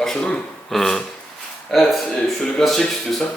Başladın mı? Hı. Evet, e, şöyle biraz çek istiyorsan.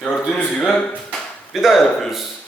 Gördüğünüz gibi bir daha yapıyoruz.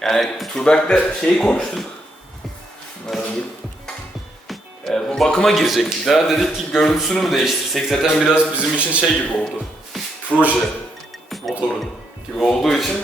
Yani Tuğberk'le şeyi konuştuk. Bunları alayım. E, bu bakıma girecek. Daha dedik ki görüntüsünü mü değiştirsek? Zaten biraz bizim için şey gibi oldu. Proje motoru gibi olduğu için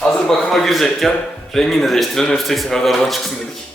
hazır bakıma girecekken rengini de değiştirelim. Tek seferde aradan çıksın dedik.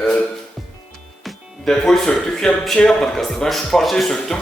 E, depoyu söktük. Ya bir şey yapmadık aslında. Ben şu parçayı söktüm.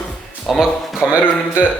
Ama kamera önünde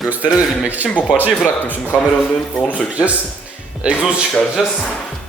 gösterebilmek için bu parçayı bıraktım. Şimdi kamera önünde onu sökeceğiz. Egzoz çıkaracağız.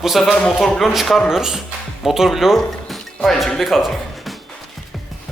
Bu sefer motor bloğunu çıkarmıyoruz. Motor bloğu aynı şekilde kalacak.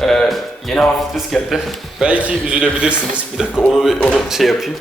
Ee, yeni hava filtresi geldi. Belki üzülebilirsiniz. Bir dakika onu, onu şey yapayım.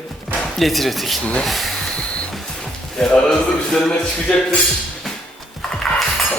Getir ötekini de. Yani aranızda üzerine çıkacaktır.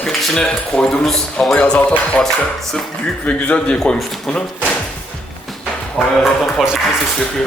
Bakın içine koyduğumuz havayı azaltan parça sırf büyük ve güzel diye koymuştuk bunu. Havayı azaltan parça ne ses yapıyor?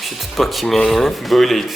Bir şey tut bakayım yan yana. Böyleydi.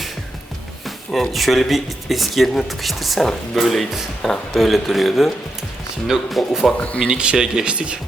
Yani şöyle bir eski yerine tıkıştırsana. Böyleydi. Ha böyle duruyordu. Şimdi o ufak minik şeye geçtik.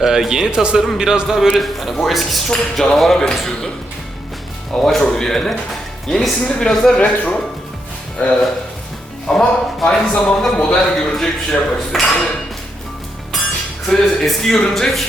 Ee, yeni tasarım biraz daha böyle, hani bu eskisi çok canavara benziyordu. Amaç oydu yani. Yenisinde biraz daha retro. Ee, ama aynı zamanda modern görünecek bir şey yapmak istedim. Yani kısacası eski görünecek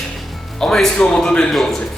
ama eski olmadığı belli olacak.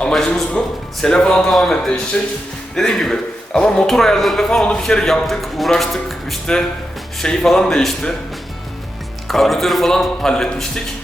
Amacımız bu. Sele falan tamamen değişecek. Dediğim gibi ama motor ayarlarıyla falan onu bir kere yaptık, uğraştık. İşte şeyi falan değişti. Karbüratörü falan halletmiştik.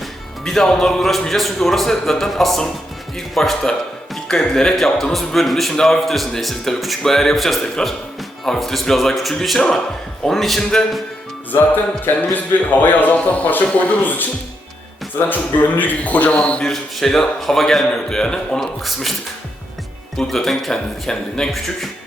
Bir daha onlarla uğraşmayacağız çünkü orası zaten asıl ilk başta dikkat edilerek yaptığımız bir bölümdü. Şimdi hava filtresini değiştirdik tabii küçük bir ayar yapacağız tekrar. Hava filtresi biraz daha küçüldüğü için ama onun içinde zaten kendimiz bir havayı azaltan parça koyduğumuz için zaten çok göründüğü gibi kocaman bir şeyden hava gelmiyordu yani. Onu kısmıştık. Bu zaten kendi kendiliğinden küçük.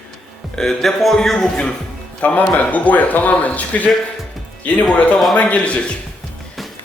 E, depoyu bugün tamamen bu boya tamamen çıkacak. Yeni boya tamamen gelecek.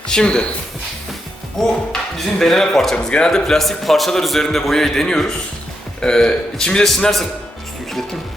Şimdi bu bizim deneme parçamız. Genelde plastik parçalar üzerinde boyayı deniyoruz. Ee, içimize sinerse... Üstümü kilitledim.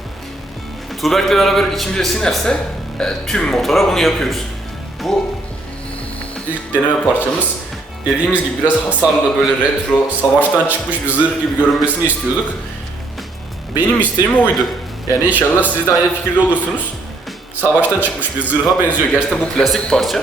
Tuğberk'le beraber içimize sinerse e, tüm motora bunu yapıyoruz. Bu ilk deneme parçamız. Dediğimiz gibi biraz hasarlı böyle retro, savaştan çıkmış bir zırh gibi görünmesini istiyorduk. Benim isteğim oydu. Yani inşallah siz de aynı fikirde olursunuz. Savaştan çıkmış bir zırha benziyor. Gerçekten bu plastik parça.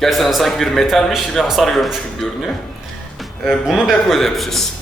Gerçekten sanki bir metalmiş ve hasar görmüş gibi görünüyor. Ee, bunu depoyda yapacağız.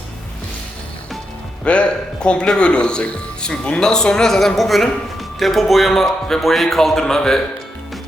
Ve komple böyle olacak. Şimdi bundan sonra zaten bu bölüm depo boyama ve boyayı kaldırma ve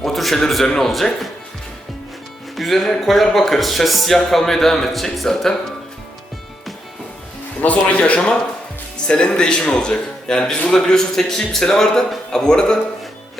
o tür şeyler üzerine olacak. Üzerine koyar bakarız. Şasi siyah kalmaya devam edecek zaten. Bundan sonraki aşama selenin değişimi olacak. Yani biz burada biliyorsunuz tek kişilik bir sele vardı. Ha bu arada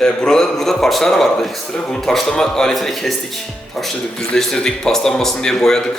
e, burada, burada parçalar vardı ekstra. Bunu taşlama aletiyle kestik. Taşladık, düzleştirdik, paslanmasın diye boyadık.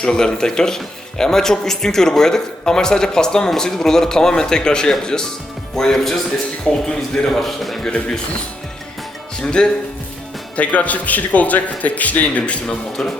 Şuralarını tekrar. Ama çok üstün körü boyadık. Amaç sadece paslanmamasıydı. Buraları tamamen tekrar şey yapacağız. Boya yapacağız. Eski koltuğun izleri var zaten görebiliyorsunuz. Şimdi tekrar çift kişilik olacak. Tek kişiliğe indirmiştim ben motoru.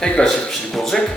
Tekrar çift kişilik olacak.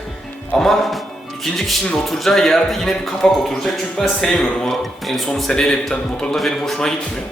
Ama ikinci kişinin oturacağı yerde yine bir kapak oturacak. Çünkü ben sevmiyorum o en son seriyle biten motorlar benim hoşuma gitmiyor.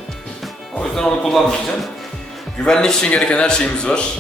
O yüzden onu kullanmayacağım. Güvenlik için gereken her şeyimiz var.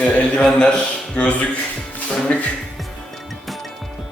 E, eldivenler, gözlük, önlük,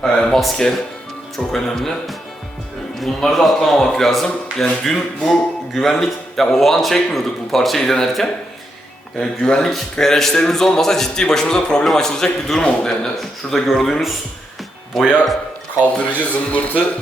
e, maske çok önemli. Bunları da atlamamak lazım. Yani dün bu güvenlik, ya o an çekmiyorduk bu parçayı denerken. E, güvenlik gereçlerimiz olmasa ciddi başımıza problem açılacak bir durum oldu yani. Şurada gördüğünüz boya kaldırıcı zımbırtı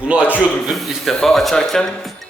bunu açıyordum dün ilk defa açarken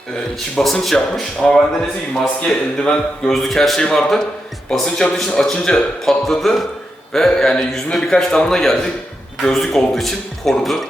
e, içi basınç yapmış ama bende neyse ki maske, eldiven, gözlük her şey vardı. Basınç yaptığı için açınca patladı ve yani yüzüme birkaç damla geldi. Gözlük olduğu için korudu.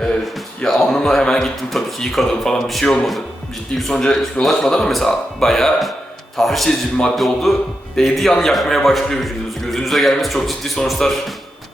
E, ya alnıma hemen gittim tabii ki yıkadım falan bir şey olmadı. Ciddi bir sonuca yol açmadı ama mesela bayağı tahriş edici bir madde oldu. Değdiği an yakmaya başlıyor vücudunuzu. Gözünüze gelmesi çok ciddi sonuçlar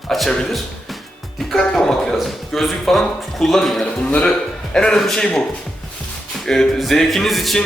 açabilir. Dikkatli olmak lazım. Gözlük falan kullanın yani. Bunları en önemli şey bu. Ee, zevkiniz için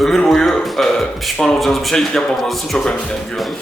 ömür boyu e, pişman olacağınız bir şey yapmamanız için çok önemli yani güvenlik.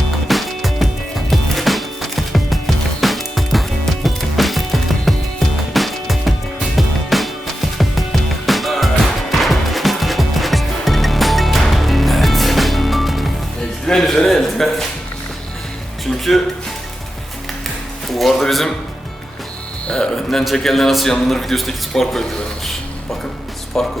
Önden çekerle nasıl yanılır videosundaki Sparko eldivenler. Bakın Sparko.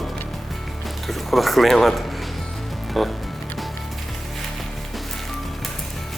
Dur kulaklayamadım.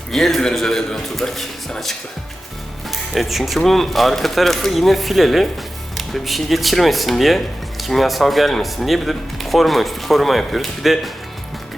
Niye eldiven üzerine eldiven Tuğberk? Sen açıkla. E çünkü bunun arka tarafı yine fileli ve bir şey geçirmesin diye, kimyasal gelmesin diye bir de koruma üstü koruma yapıyoruz. Bir de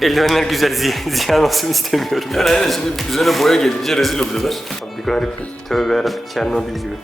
eldivenler güzel ziyan, ziyan olsun istemiyorum. Yani aynen şimdi üzerine boya gelince rezil oluyorlar. Abi bir garip, tövbe yarabbim Çernobil gibi.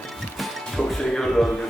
Çok şey gördü abi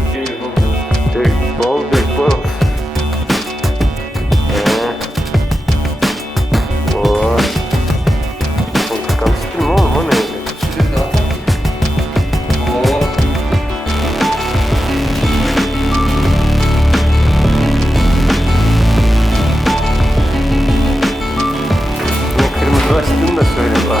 Ne kırmızılaştığını da söyle bana.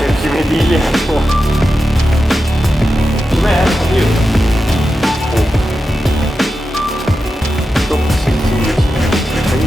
Tepkime değil ya. Ya? Alıyor. Çok çirkinmiş. Ay.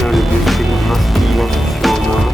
Şöyle göstereyim nasıl iğrenç bir şey olduğunu.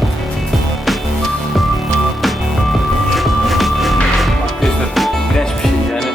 Arkadaşlar iğrenç bir şey yani.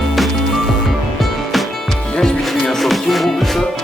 İğrenç bir kimyasal. Kim bulduysa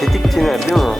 Sentetik tiner değil mi?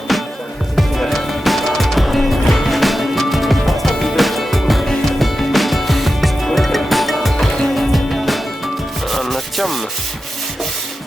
Anlatacağım mı?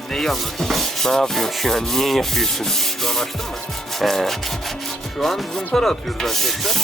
Neyi anlatayım? Ne yapıyorsun şu an? Niye yapıyorsun? Şu an açtın mı? He. Şu an zımpara atıyoruz arkadaşlar.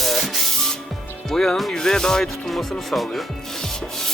Ee, boyanın yüzeye daha iyi tutunmasını sağlıyor.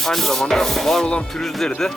Aynı zamanda var olan pürüzleri de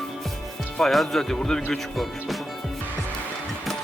bayağı düzeltiyor. Burada bir göçük varmış bakın.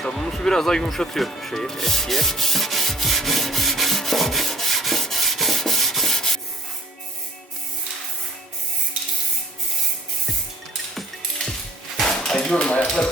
Sabunlu su biraz daha yumuşatıyor şeyi eskiye. Ayıyorum ayaklar.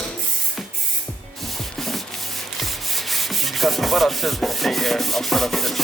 İkinci kat var atacağız. Şey, alttan atacağız.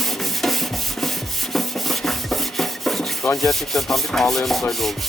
Şu an gerçekten tam bir ağlayan uzaylı oldu.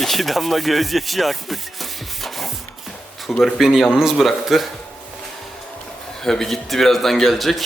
İki damla gözyaşı aktı. Tuğberk beni yalnız bıraktı. Tabii gitti birazdan gelecek.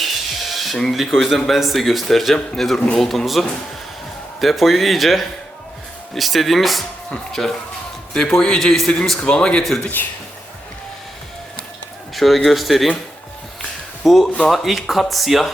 Şimdilik o yüzden ben size göstereceğim ne durumda olduğumuzu. Depoyu iyice istediğimiz. Depoyu iyice istediğimiz kıvama getirdik. Şöyle göstereyim. Bu daha ilk kat siyah.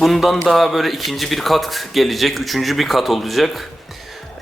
Bundan daha böyle ikinci bir kat gelecek, üçüncü bir kat olacak.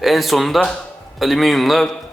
En sonunda alüminyumla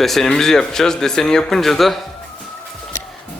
desenimizi yapacağız. Deseni yapınca da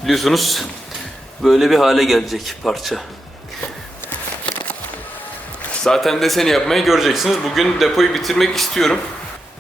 biliyorsunuz böyle bir hale gelecek parça. Zaten deseni yapmayı göreceksiniz. Bugün depoyu bitirmek istiyorum.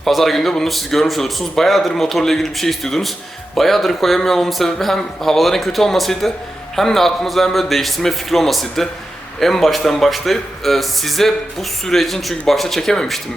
Pazar günü de bunu siz görmüş olursunuz. Bayağıdır motorla ilgili bir şey istiyordunuz. Bayağıdır koyamıyor olmamın sebebi hem havaların kötü olmasıydı hem de aklımızda hem böyle değiştirme fikri olmasıydı. En baştan başlayıp e, size bu sürecin çünkü başta çekememiştim.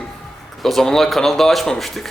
O zamanlar kanalı daha açmamıştık.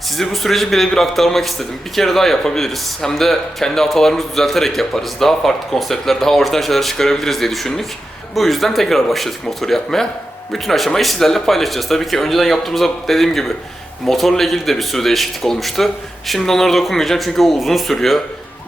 Size bu süreci birebir aktarmak istedim. Bir kere daha yapabiliriz. Hem de kendi hatalarımızı düzelterek yaparız. Daha farklı konseptler, daha orijinal şeyler çıkarabiliriz diye düşündük. Bu yüzden tekrar başladık motor yapmaya. Bütün aşamayı sizlerle paylaşacağız. Tabii ki önceden yaptığımızda dediğim gibi motorla ilgili de bir sürü değişiklik olmuştu. Şimdi onlara dokunmayacağım çünkü o uzun sürüyor.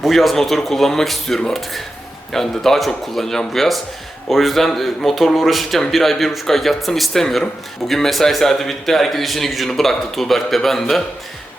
Bu yaz motoru kullanmak istiyorum artık. Yani daha çok kullanacağım bu yaz. O yüzden e, motorla uğraşırken bir ay, bir buçuk ay yatsın istemiyorum. Bugün mesai saati bitti. Herkes işini gücünü bıraktı. Tuğberk de ben de.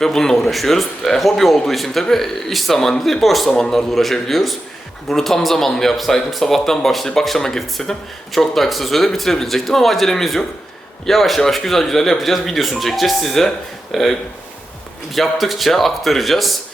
Ve bununla uğraşıyoruz. E, hobi olduğu için tabii iş zamanı değil, boş zamanlarda uğraşabiliyoruz. Bunu tam zamanlı yapsaydım, sabahtan başlayıp akşama getirseydim çok daha kısa sürede bitirebilecektim ama acelemiz yok. Yavaş yavaş güzel güzel yapacağız, videosunu çekeceğiz. Size e, yaptıkça aktaracağız.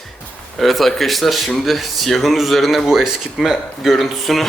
Evet arkadaşlar şimdi siyahın üzerine bu eskitme görüntüsünü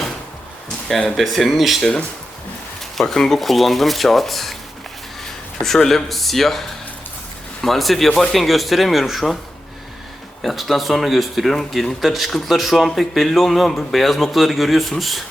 yani desenini işledim. Bakın bu kullandığım kağıt. Şöyle siyah Maalesef yaparken gösteremiyorum şu an. Yaptıktan sonra gösteriyorum. Gelinlikler çıkıntılar şu an pek belli olmuyor ama beyaz noktaları görüyorsunuz.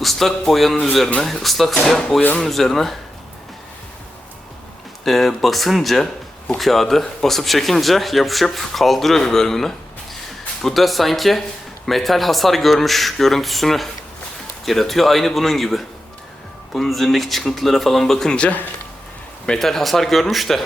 Islak boyanın üzerine, ıslak siyah boyanın üzerine e, basınca bu kağıdı basıp çekince yapışıp kaldırıyor bir bölümünü. Bu da sanki metal hasar görmüş görüntüsünü yaratıyor. Aynı bunun gibi. Bunun üzerindeki çıkıntılara falan bakınca metal hasar görmüş de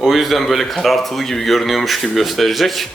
o yüzden böyle karartılı gibi görünüyormuş gibi gösterecek.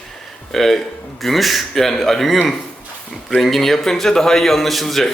Ee, gümüş yani alüminyum rengini yapınca daha iyi anlaşılacak.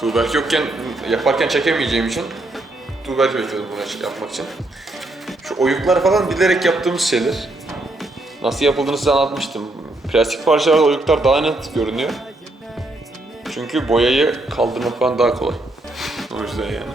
Tuğberk yokken yaparken çekemeyeceğim için Tuğberk bekliyordum bunu yapmak için. Şu oyuklar falan bilerek yaptığımız şeyler. Nasıl yapıldığını size anlatmıştım. Plastik parçalarda oyuklar daha net görünüyor. Çünkü boyayı kaldırmak falan daha kolay. O yüzden yani.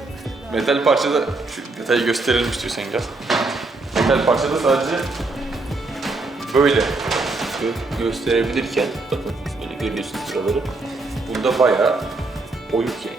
Metal parçada, şu detayı gösterelim istiyorsan gel. Metal parçada sadece böyle gö- gösterebilirken, bakın böyle görüyorsunuz buraları. Bunda bayağı oyuk yani.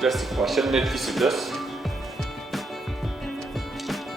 Plastik parçanın etkisi biraz.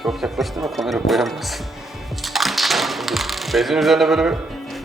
Çok yaklaştı mı kamera boyanmaz. Bezin üzerine böyle bir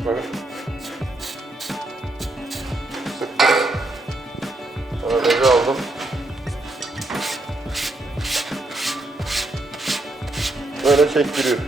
bakın. Çektiriyor.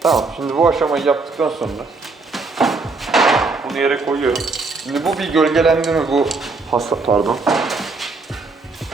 Tamam, şimdi bu aşamayı yaptıktan sonra bunu yere koyuyorum. Şimdi bu bir gölgelendi mi bu hasar, pardon.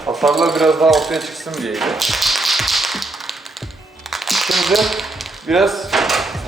Hasarlar biraz daha ortaya çıksın diyeydi. Şimdi biraz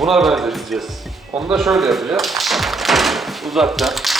buna benzeteceğiz. Onu da şöyle yapacağız. Uzaktan.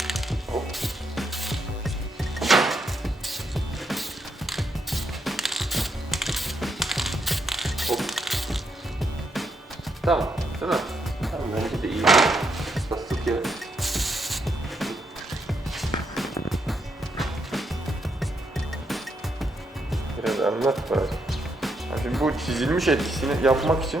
Çizilmiş etkisini yapmak için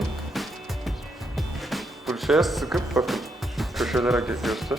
fırçaya sıkıp bakın köşelere göster.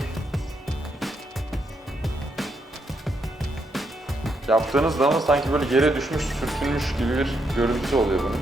Yaptığınız zaman sanki böyle yere düşmüş, sürtünmüş gibi bir görüntüsü oluyor bunun.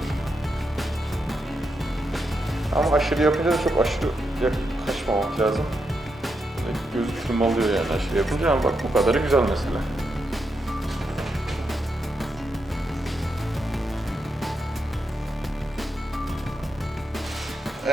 Ama aşırı yapınca da çok aşırı yaklaşmamak lazım. Gözü tırmalıyor yani aşırı yapınca ama bak bu kadarı güzel mesela.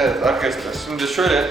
Evet arkadaşlar şimdi şöyle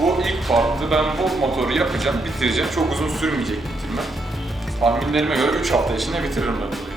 bu ilk partı ben bu motoru yapacağım, bitireceğim. Çok uzun sürmeyecek bitirme. Tahminlerime göre 3 hafta içinde bitiririm ben bunu.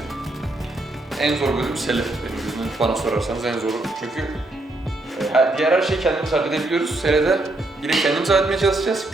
En zor bölüm selef benim gözümden bana sorarsanız en zoru. Çünkü e, diğer her şeyi kendimiz halledebiliyoruz. Serede yine kendimiz halletmeye çalışacağız.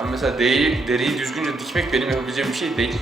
Ama mesela deriyi, deriyi düzgünce dikmek benim yapabileceğim bir şey değil.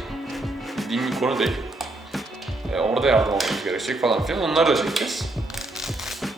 Bildiğim bir konu değil. E, orada yardım almamız gerekecek falan filan. Onları da çekeceğiz.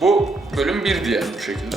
Bu bölüm 1 diye bu şekilde.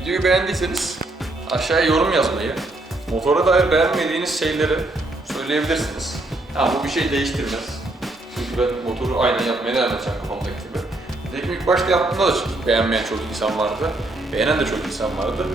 Videoyu beğendiyseniz aşağıya yorum yazmayı, motora dair beğenmediğiniz şeyleri söyleyebilirsiniz. Ha bu bir şey değiştirmez. Çünkü ben motoru aynen yapmaya devam edeceğim kafamdaki gibi. Nitekim ilk başta yaptığımda da beğenmeyen çok insan vardı. Beğenen de çok insan vardı.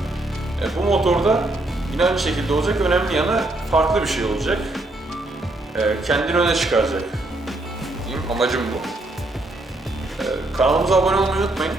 E, bu motorda yine aynı şekilde olacak. Önemli yanı farklı bir şey olacak. E, kendini öne çıkaracak. Diyeyim, amacım bu. Ee, kanalımıza abone olmayı unutmayın.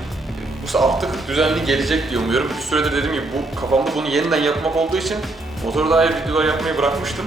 Bu artık düzenli gelecek diye umuyorum. Bir süredir dediğim gibi bu kafamda bunu yeniden yapmak olduğu için motora dair videolar yapmayı bırakmıştım.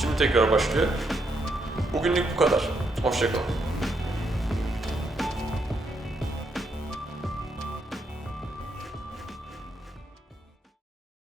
Şimdi tekrar başlıyor. Bugünlük bu kadar. Hoşçakalın.